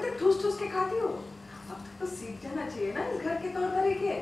अभी तक ठूस ठूस के खाती हो। अब तक तो सीख जाना चाहिए ना इस घर के तौर तरीके।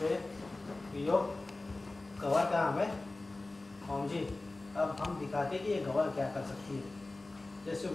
के। गवार कहाँ है? मोम जी अब हम दिखाते कि ये गवार क्या कर सकती है। जैसे वो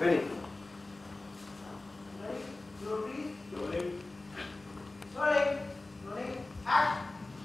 Ready?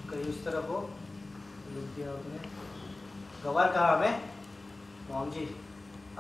कहीं उस तरफ़ हो दिया उसने गवार कहा है मोम जी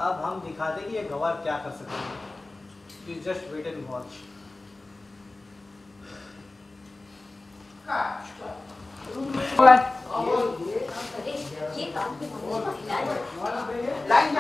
अब हम दिखाते कि ये गवार क्या कर सकते हैं। Please just wait and watch line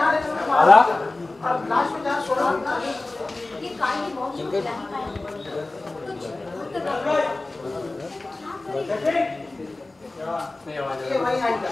नहीं पाया ये वहीं आएगा।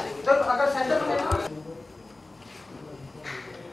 अगर सेंटर में ना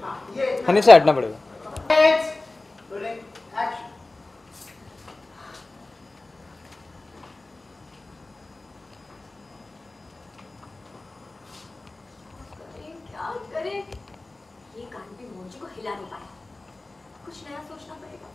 हाँ, ये हनी से हटना पड़ेगा Rolling, action. करें क्या करें ये कान भी मोची को हिला नहीं पाया कुछ नया सोचना पड़ेगा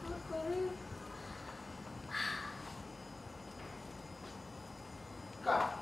क्या करें Cut.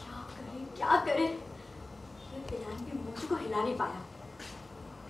क्या करें क्या करे भी मुझे को हिला नहीं पाया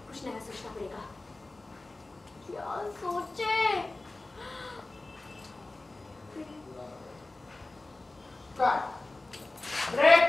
कुछ नया सोचना पड़ेगा क्या सोचे Cut. Break.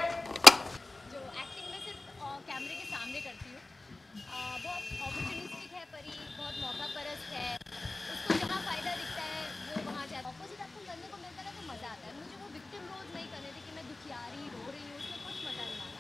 जो एक्टिंग में सिर्फ़ अ, कैमरे के सामने करती हूँ अ, बहुत ऑपरचुनिस्टिक है परी बहुत मौका परस्त है उसको जहाँ फ़ायदा दिखता है वो वहाँ जाता है ऑपोजिट आपको करने को मिलता है ना तो मज़ा आता है मुझे वो विक्टिम रोल नहीं करने थे कि मैं दुखियारी रो रही हूँ उसमें कुछ मज़ा नहीं आता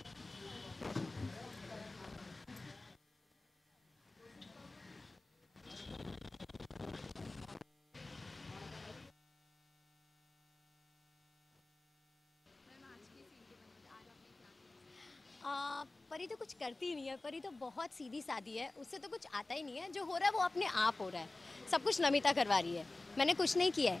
आ, परी तो कुछ करती ही नहीं है परी तो बहुत सीधी सादी है उससे तो कुछ आता ही नहीं है जो हो रहा है वो अपने आप हो रहा है। सब कुछ नमिता करवा रही है। मैंने कुछ नहीं किया है।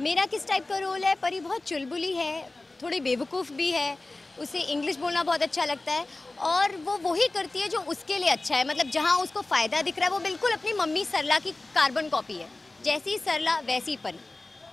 मेरा किस टाइप का रोल है? परी बहुत चुलबुली है थोड़ी बेवकूफ़ भी है उसे इंग्लिश बोलना बहुत अच्छा लगता है और वो वही करती है जो उसके लिए अच्छा है। मतलब जहाँ उसको फ़ायदा दिख रहा है वो बिल्कुल अपनी मम्मी सरला की कार्बन कॉपी है। जैसी सरला वैसी परी।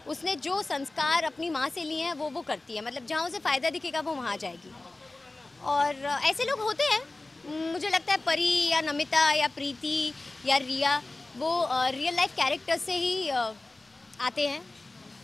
उसने जो संस्कार अपनी माँ से लिए हैं, वो वो करती है। मतलब जहाँ उसे फ़ायदा दिखेगा, वो वहाँ जाएगी। और ऐसे लोग होते हैं। मुझे लगता है परी या नमिता या प्रीति या रिया, वो रियल लाइफ कैरेक्टर से ही आते हैं।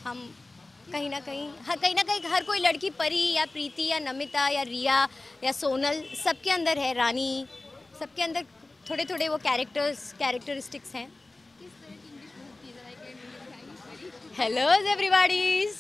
हम कहीं ना कहीं हर कहीं ना कहीं हर कोई लड़की परी या प्रीति या नमिता या रिया या सोनल सबके अंदर है, रानी। सबके अंदर थोड़े थोड़े वो कैरेक्टर्स कैरेक्टरिस्टिक्स हैं। हेलो एवरीबॉडीज़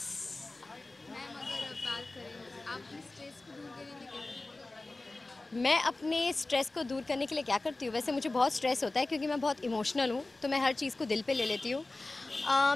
मैं अपने स्ट्रेस को दूर करने के लिए क्या करती हूँ? वैसे मुझे बहुत स्ट्रेस होता है क्योंकि मैं बहुत इमोशनल हूँ तो मैं हर चीज़ को दिल पे ले लेती हूँ।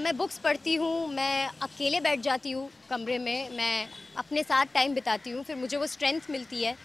मैं बुक्स पढ़ती हूँ, मैं अकेले बैठ जाती हूँ कमरे में, मैं अपने साथ टाइम बिताती हूँ, फिर मुझे वो स्ट्रेंथ मिलती है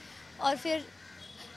और फिर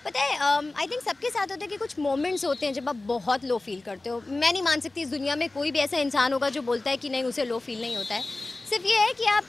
पता है आई थिंक सबके साथ होता है कि कुछ मोमेंट्स होते हैं जब आप बहुत लो फील करते हो। मैं नहीं मान सकती इस दुनिया में कोई भी ऐसा इंसान होगा जो बोलता है कि नहीं, उसे लो फील नहीं होता है। सिर्फ़ ये है कि आप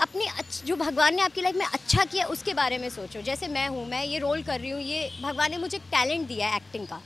अपनी जो भगवान ने आपकी लाइफ में अच्छा किया, उसके बारे में सोचो। जैसे मैं हूँ, मैं ये रोल कर रही हूँ, ये भगवान ने मुझे टैलेंट दिया है एक्टिंग का।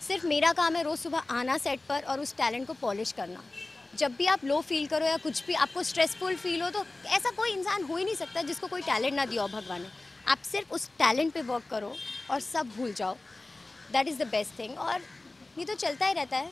सिर्फ़ मेरा काम है रोज़ सुबह आना सेट पर और उस टैलेंट को पॉलिश करना। जब भी आप लो फील करो या कुछ भी आपको स्ट्रेसफुल फील हो तो ऐसा कोई इंसान हो ही नहीं सकता जिसको कोई टैलेंट ना दिया हो भगवान ने। आप सिर्फ़ उस टैलेंट पे वर्क करो। और सब भूल जाओ। That is the best thing और ये तो चलता ही रहता है।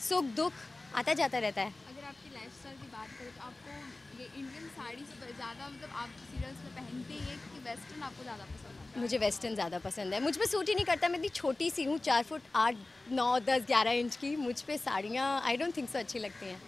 सुख दुख आता जाता रहता है। अगर आपकी लाइफस्टाइल की बात करें तो आपको ये इंडियन साड़ी से ज़्यादा मतलब आप सीरियल्स में पहनते ही कि वेस्टर्न आपको ज़्यादा पसंद आता है। मुझे वेस्टर्न ज़्यादा पसंद है। मुझ पर सूट ही नहीं करता। मैं इतनी छोटी सी हूँ चार फुट आठ नौ दस ग्यारह इंच की। मुझ पर साड़ियाँ आई डोंट थिंक सो अच्छी लगती हैं।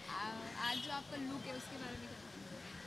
आज जो आपका लुक है उसके बारे में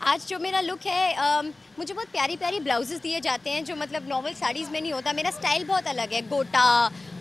आज जो मेरा लुक है अम, मुझे बहुत प्यारी प्यारी ब्लाउजेस दिए जाते हैं जो मतलब नॉर्मल साड़ीज़ में नहीं होता। मेरा स्टाइल बहुत अलग है गोटा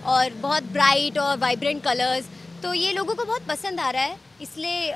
और बहुत ब्राइट और वाइब्रेंट कलर्स तो ये लोगों को बहुत पसंद आ रहा है इसलिए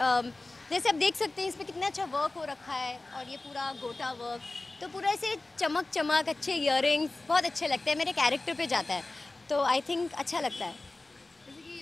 जैसे आप देख सकते हैं इसमें कितना अच्छा वर्क हो रखा है और ये पूरा गोटा वर्क तो पूरा ऐसे चमक चमक अच्छे इयर बहुत अच्छे लगते हैं मेरे कैरेक्टर पे जाता है। तो आई थिंक अच्छा लगता है। जैसे कि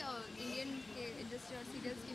इंडियन इंडस्ट्री और सीरियल्स की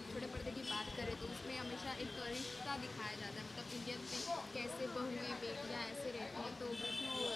बात करें तो उसमें हमेशा एक रिश्ता दिखाया जाता है मतलब इंडियन में कैसे बहुएँ बेटियाँ ऐसे रहती हैं तो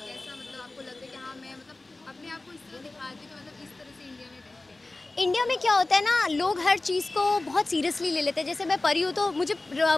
कैसा मतलब आपको लगता है कि हाँ मैं मतलब अपने आप को इस तरह दिखाती हूँ कि मतलब इस तरह से इंडिया में रहते हैं? इंडिया में क्या होता है ना, लोग हर चीज़ को बहुत सीरियसली ले लेते हैं। जैसे मैं परी हूँ तो मुझे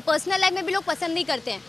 पर्सनल लाइफ में भी लोग पसंद नहीं करते हैं।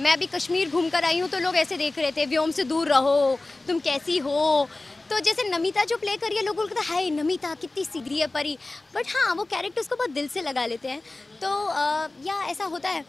मैं अभी कश्मीर घूम कर आई हूँ तो लोग ऐसे देख रहे थे, व्योम से दूर रहो, तुम कैसी हो? तो जैसे नमिता जो प्ले करी है लोगों को हाय नमिता कितनी सीधी है परी। बट हाँ वो कैरेक्टर उसको बहुत दिल से लगा लेते हैं। तो अ, या ऐसा होता है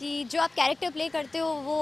कि जो आप कैरेक्टर प्ले करते हो वो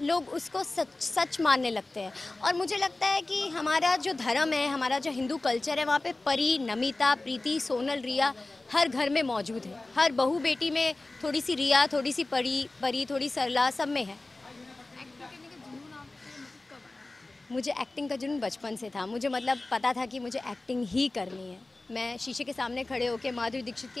लोग उसको सच सच मानने लगते हैं। और मुझे लगता है कि हमारा जो धर्म है हमारा जो हिंदू कल्चर है वहाँ पे परी नमिता प्रीति सोनल रिया हर घर में मौजूद है। हर बहू बेटी में थोड़ी सी रिया थोड़ी सी परी परी थोड़ी सरला सब में है एक्टर करने का जुनून आपको मतलब कब आया मुझे एक्टिंग का जुनून बचपन से था। मुझे मतलब पता था कि मुझे एक्टिंग ही करनी है। मैं शीशे के सामने खड़े होकर माधुरी दीक्षित के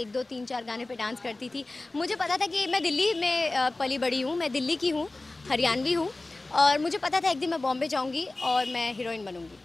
एक, दो, तीन, चार गाने पे डांस करती थी। मुझे पता था कि मैं दिल्ली में पली बड़ी हूँ, मैं दिल्ली की हूँ, हरियाणवी हूँ और मुझे पता था एक दिन मैं बॉम्बे जाऊँगी और मैं हीरोइन बनूँगी।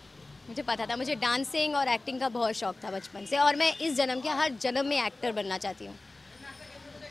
मुझे पता था, मुझे डांसिंग और एक्टिंग का बहुत शौक था बचपन से और मैं इस जन्म के, हर जन्म में एक्टर बनना चाहती हूँ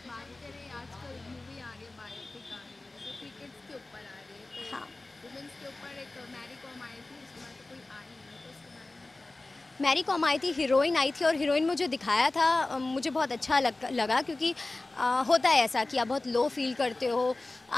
बात करें आजकल मूवी आ रही है बायोपिक आ रही है जैसे क्रिकेट के ऊपर आ रही है तो हाँ। वुमेंस के ऊपर एक मैरी कॉम आई थी उसके बाद तो कोई आई नहीं तो उसके बारे में क्या कहना मैरी कॉम आई थी हीरोइन आई थी और हीरोइन मुझे दिखाया था। मुझे बहुत अच्छा लग, लगा क्योंकि अ, होता है ऐसा कि आप बहुत लो फील करते हो।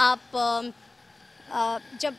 आप अ, अ, जब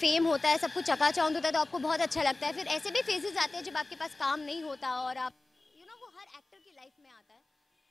फेम होता है सब कुछ चकाचौंध होता है तो आपको बहुत अच्छा लगता है। फिर ऐसे भी फेजेस आते हैं जब आपके पास काम नहीं होता और आप यू you नो know, वो हर एक्टर की लाइफ में आता है।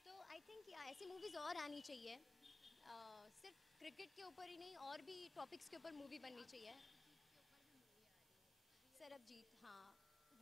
तो आई थिंक ऐसी मूवीज़ और आनी चाहिए। अ, सिर्फ़ क्रिकेट के ऊपर ही नहीं और भी टॉपिक्स के ऊपर मूवी बननी चाहिए। सरबजीत।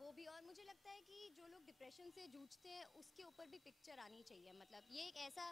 वो भी। और मुझे लगता है कि जो लोग डिप्रेशन से जूझते हैं उसके ऊपर भी पिक्चर आनी चाहिए। मतलब ये एक ऐसा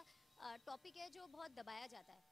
टॉपिक है जो बहुत दबाया जाता है।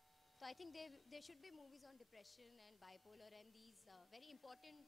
तो I think they should be movies on depression and bipolar and these very important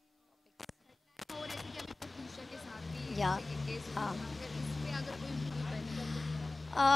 topics हो रही थी कि अभी प्रत्यूषा के साथ भी या, एक केस हुआ हाँ। था। अगर इस पे अगर कोई मूवी बनी अ,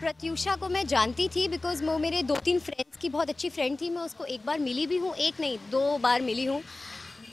प्रत्यूषा को मैं जानती थी बिकॉज़ वो मेरे दो तीन फ्रेंड्स की बहुत अच्छी फ्रेंड थी। मैं उसको एक बार मिली भी हूँ एक नहीं दो बार मिली हूँ।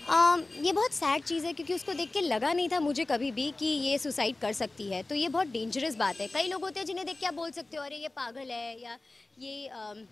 अम, ये बहुत सैड चीज़ है क्योंकि उसको देख के लगा नहीं था मुझे कभी भी कि ये सुसाइड कर सकती है। तो ये बहुत डेंजरस बात है। कई लोग होते हैं जिन्हें देख के आप बोल सकते हो अरे ये पागल है या ये अम,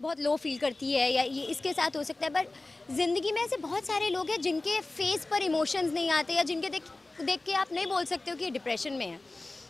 बहुत लो फील करती है या ये इसके साथ हो सकता है। बट ज़िंदगी में ऐसे बहुत सारे लोग हैं जिनके फेस पर इमोशंस नहीं आते या जिनके देख देख के आप नहीं बोल सकते हो कि ये डिप्रेशन में है।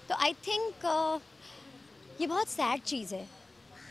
तो आई थिंक ये बहुत सैड चीज़ है।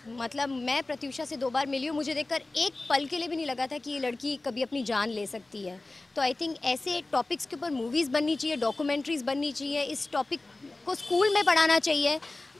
मतलब मैं प्रत्यूषा से दो बार मिली हूँ, मुझे देखकर एक पल के लिए भी नहीं लगा था कि ये लड़की कभी अपनी जान ले सकती है। तो आई थिंक ऐसे टॉपिक्स के ऊपर मूवीज़ बननी चाहिए डॉक्यूमेंट्रीज बननी चाहिए, इस टॉपिक को स्कूल में पढ़ाना चाहिए।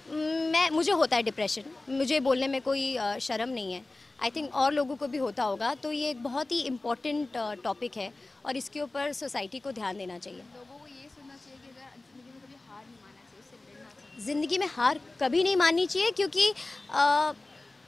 मैं, मुझे होता है डिप्रेशन मुझे बोलने में कोई शर्म नहीं है। आई थिंक और लोगों को भी होता होगा तो ये एक बहुत ही इंपॉर्टेंट टॉपिक है और इसके ऊपर सोसाइटी को ध्यान देना चाहिए लोगों को ये सुनना चाहिए कि अगर ज़िंदगी में कभी हार नहीं मानना चाहिए उससे लड़ना चाहिए ज़िंदगी में हार कभी नहीं माननी चाहिए क्योंकि अ,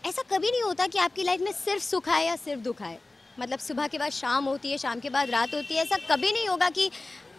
ऐसा कभी नहीं होता कि आपकी लाइफ में सिर्फ़ सुख आए या सिर्फ़ दुख आए। मतलब सुबह के बाद शाम होती है शाम के बाद रात होती है। ऐसा कभी नहीं होगा कि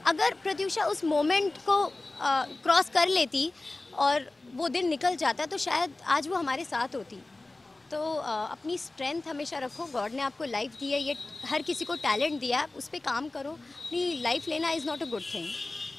अगर प्रत्यूषा उस मोमेंट को क्रॉस कर लेती और वो दिन निकल जाता तो शायद आज वो हमारे साथ होती। तो अ, अपनी स्ट्रेंथ हमेशा रखो। गॉड ने आपको लाइफ दी है ये हर किसी को टैलेंट दिया है। उस पर काम करो। अपनी लाइफ लेना is not a good thing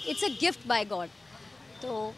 it's a gift by God तो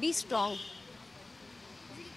बी स्ट्रॉन्ग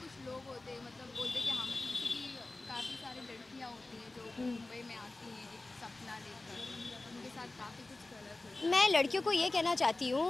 कुछ लोग होते हैं मतलब बोलते कि हाँ मतलब जैसे कि काफ़ी सारी लड़कियाँ होती हैं जो मुंबई में आती हैं सपना उनके साथ काफ़ी कुछ गलत होता है। मैं लड़कियों को ये कहना चाहती हूँ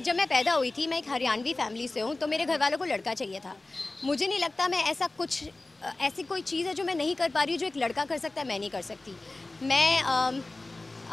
जब मैं पैदा हुई थी मैं एक हरियाणवी फैमिली से हूँ तो मेरे घर वालों को लड़का चाहिए था। मुझे नहीं लगता मैं ऐसा कुछ ऐसी कोई चीज़ है जो मैं नहीं कर पा रही हूँ जो एक लड़का कर सकता है मैं नहीं कर सकती। मैं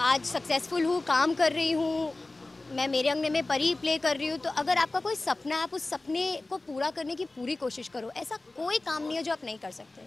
आज सक्सेसफुल हूँ काम कर रही हूँ मैं मेरे अंगने में परी प्ले कर रही हूँ तो अगर आपका कोई सपना है आप उस सपने को पूरा करने की पूरी कोशिश करो। ऐसा कोई काम नहीं है जो आप नहीं कर सकते।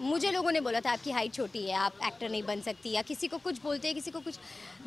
मुझे लोगों ने बोला था आपकी हाइट छोटी है आप एक्टर नहीं बन सकती या किसी को कुछ बोलते हैं किसी को कुछ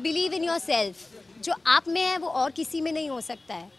बिलीव इन योर सेल्फ जो आप में है वो और किसी में नहीं हो सकता है।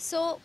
सो so,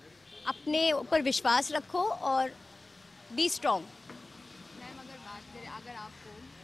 अपने ऊपर विश्वास रखो और बी स्ट्रॉन्ग मैम अगर बात एक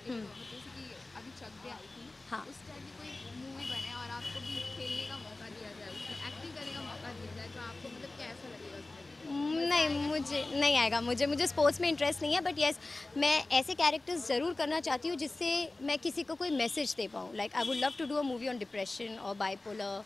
जैसे कि अभी चक दे आई थी हाँ। उस टाइप की कोई मूवी बने और आपको भी खेलने का मौका दिया जाए उसमें एक्टिंग करने का मौका दिया जाए तो आपको मतलब कैसा लगेगा उसमें हम्म, नहीं मुझे नहीं आएगा। मुझे मुझे स्पोर्ट्स में इंटरेस्ट नहीं है बट यस मैं ऐसे कैरेक्टर्स ज़रूर करना चाहती हूँ जिससे मैं किसी को कोई मैसेज दे पाऊँ। Like I would love to do a movie on depression और बाइपोलर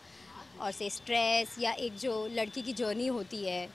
और से स्ट्रेस या एक जो लड़की की जर्नी होती है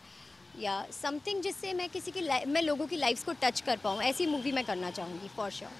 या समथिंग जिससे मैं किसी की मैं लोगों की लाइफ को टच कर पाऊँ। ऐसी मूवी मैं करना चाहूँगी फॉर श्योर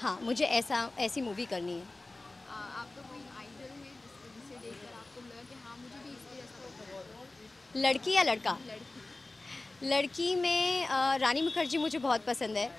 हाँ? मुझे ऐसा ऐसी मूवी करनी है आ, आपका कोई आइडल है जिसको जिसे देखकर आपको लगा कि हाँ मुझे भी इसके जैसा होना है लड़की या लड़का? लड़की लड़की में अ, रानी मुखर्जी मुझे बहुत पसंद है।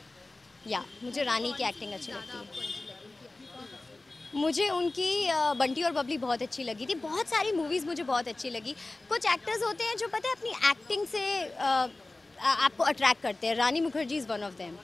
या मुझे रानी की एक्टिंग अच्छी लगती है? मुझे उनकी बंटी और बबली बहुत अच्छी लगी थी। बहुत सारी मूवीज़ मुझे बहुत अच्छी लगी। कुछ एक्टर्स होते हैं जो पता है अपनी एक्टिंग से आ- आपको अट्रैक्ट करते हैं। Rani Mukherjee is one of them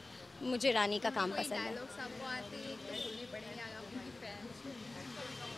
मुझे रानी का काम पसंद है।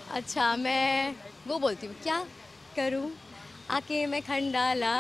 अच्छा मैं वो बोलती हूँ क्या करूँ? आके मैं खंडाला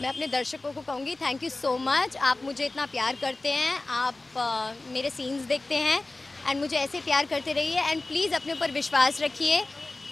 मैं अपने दर्शकों को कहूँगी थैंक यू सो मच आप मुझे इतना प्यार करते हैं आप अ, मेरे सीन्स देखते हैं एंड मुझे ऐसे प्यार करते रहिए एंड प्लीज़ अपने ऊपर विश्वास रखिए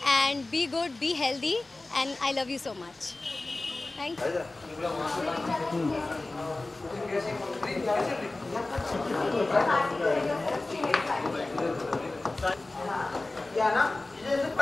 and be good be healthy and I love you so much thank you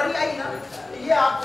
या ना ये आप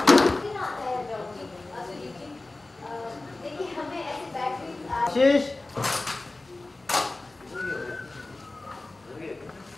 देखिए हमें ऐसे बैटरी शीश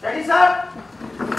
रेडी सर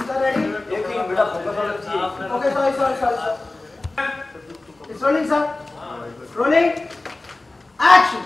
सर रेडी एक सेकंड बेटा फोकस होना चाहिए okay sorry sorry sorry it's rolling sir rolling action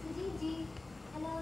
Sujeet ji hello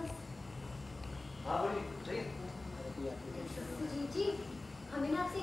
हाँ बोलिए चाहिए सुजीत जी हमें ना आपसे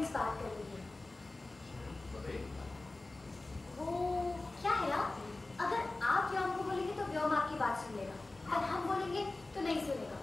इम्पोर्टेंट बात करनी है। वो क्या है ना अगर आप व्योम को बोलेंगे तो व्योम आपकी बात सुन लेगा और हम बोलेंगे तो नहीं सुनेगा।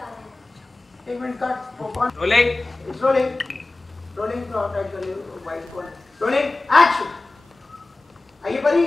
रहे एक मिनट रोलिंग रोलिंग कर वाइट रोलिंग एक्शन आइए परी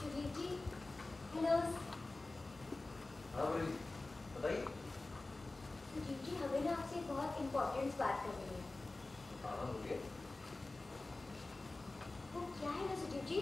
सुजीत जी हेलो हाँ बोलिए बताइए सुजीत जी हमें ना आपसे बहुत इम्पोर्टेंट बात करनी है हाँ हाँ बोलिए वो क्या है ना सुजीत जी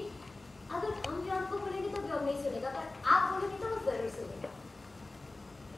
अगर हम व्योम को बोलेंगे तो व्योम नहीं सुनेगा पर आप बोलेंगे तो वो ज़रूर सुनेगा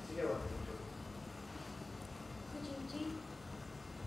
ऐसी क्या बात है सुजीत जी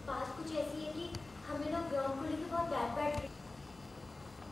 बात कुछ ऐसी है कि हमें ना ग्राउंड को लेके बहुत बैड बैड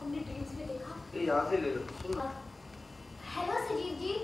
हमने ड्रीम्स में देखा। ये यहाँ से ले लो सुन हेलो सजीव जी।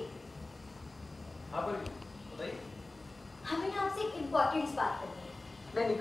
हाँ बोलिए। बताइए। हमें ना आपसे एक इम्पोर्टेंट बात करनी है। नहीं नहीं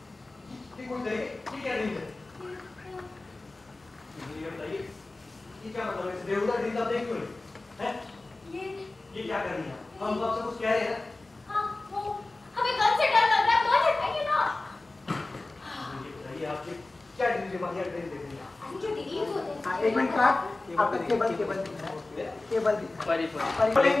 rolling,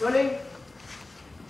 rolling,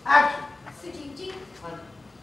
action. सुजीत जी,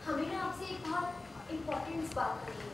हमें आपसे एक बहुत इम्पोर्टेंट बात करनी है।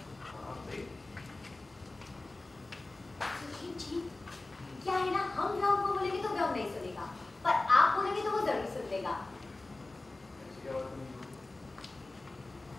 सुजीत जी, क्या है ना हम ग्राउंड को बोलेंगे तो ग्राउंड नहीं सुनेगा, पर आप बोलेंगे तो वो ज़रूर सुन लेगा।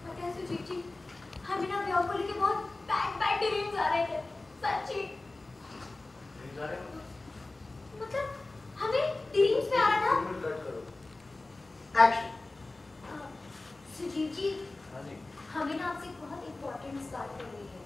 पता है सुजीत जी, हमें ना ग्राउंड को लेके बहुत बैड बैड ड्रीम्स आ रहे थे, सच्ची। ड्रीम्स आ रहे हैं? ड्रीम्स में आ रहा था एक्शन सुजीव जी हमें ना आपसे बहुत इंपॉर्टेंट बात करनी है।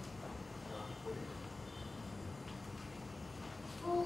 वो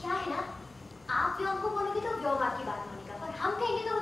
क्या है ना आप व्योम को बोलोगे तो व्योम आपकी बात मानेगा पर हम कहेंगे तो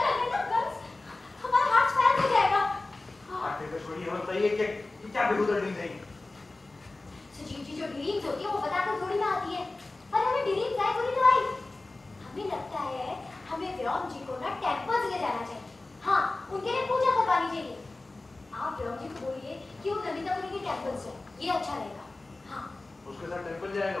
क्यों नमिता को के टेंपल से ये अच्छा रहेगा। हाँ। उसके साथ टेंपल जाएगा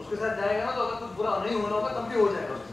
उसके साथ जाएगा ना तो अगर कुछ बुरा नहीं होना होगा, तब भी हो जाएगा उसके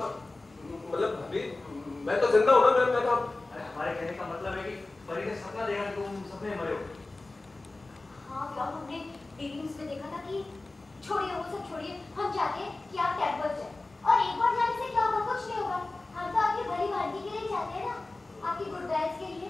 आपकी गुड डाइट के लिए।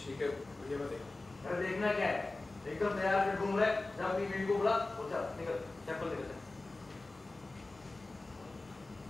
ठीक है भैया बताइए। अरे देखना क्या है? एकदम तैयार से घूम रहे जब अपनी बीवी को बुला और चल निकल चप्पल निकल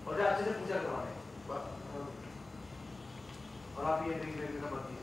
और जा अच्छे से पूजा करवाने। और आप ये देख लेते ना बाकी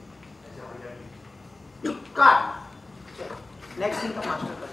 अच्छा हो जाएगी कट नेक्स्ट इनका मास्टर कर